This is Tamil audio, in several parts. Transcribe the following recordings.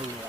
ஐயா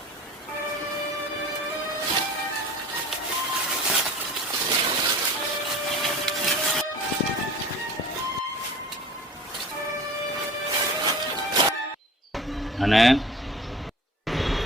அண்ணே.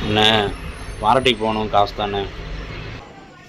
அண்ணே வாரட்டிக்கு போகணும் காசு தானே?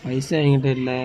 பைசா என்கிட்ட இல்லை.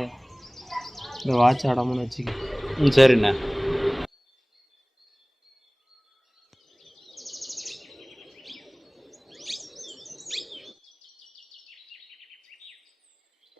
இந்த வாட்ச் அடமான்னு வச்சுக்க. ம் சரிண்ணே.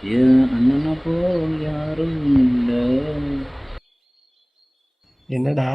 அண்ணனா யாரும் இல்லை. என்னடா?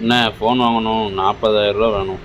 என்ன ஃபோன் வாங்கணும். நாற்பதாயிரம் ரூபா வேணும்.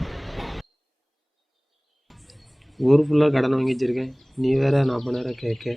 ஊர் ஃபுல்லாக கடன் வாங்கி வச்சிருக்கேன். நீ வேற நாற்பதாயிரம் கேட்க.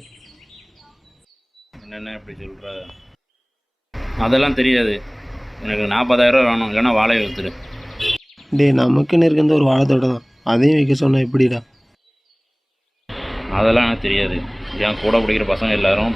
என்னென்ன இப்படி சொல்கிற அதெல்லாம் தெரியாது. எனக்கு நாற்பதாயிரம் ரூபா வேணும். இல்லைன்னா வாழை வித்துரு டேய் நமக்குன்னு இருக்கிறது ஒரு வாழைத்தோட்டம் தான். அதையும் வைக்க சொன்னா எப்படிடா? அதெல்லாம் எனக்கு தெரியாது. என் கூட பிடிக்கிற பசங்க எல்லாரும்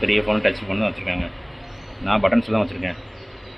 பெரிய ஃபோன் டச் ஃபோன் தான் வச்சுருக்காங்க. நான் பட்டன்ஸ் தான் வச்சுருக்கேன்.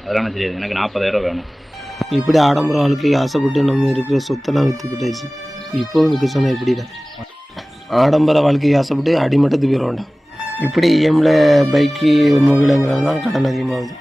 அதெல்லாம் எனக்கு தெரியாது. எனக்கு நாற்பதாயிரம் வேணும். இப்படி ஆடம்பர வாழ்க்கைக்கு ஆசைப்பட்டு நம்ம இருக்கிற சொத்தெல்லாம் விற்றுக்கிட்டாச்சு இப்போவும் விற்க சொன்னா எப்படிடா? ஆடம்பர வாழ்க்கைக்கு ஆசைப்பட்டு அடிமட்டத்துக்கு போயிடுவோம்டா இப்படி இஎம்ல பைக்கு மொபைலுங்கிறது தான் கடன் அதிகமாகுது.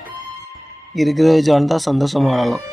இருக்கிறத வச்சு வாழ்ந்தால் சந்தோஷமாக வாழலாம்.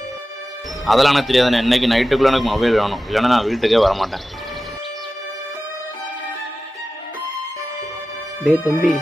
அதெல்லாம் எனக்கு தெரியாதுண்ணே. இன்னைக்கு நைட்டுக்குள்ளே எனக்கு மொபைல் வேணும். இல்லைன்னா நான் வீட்டுக்கே வர மாட்டேன் டேய் தம்பி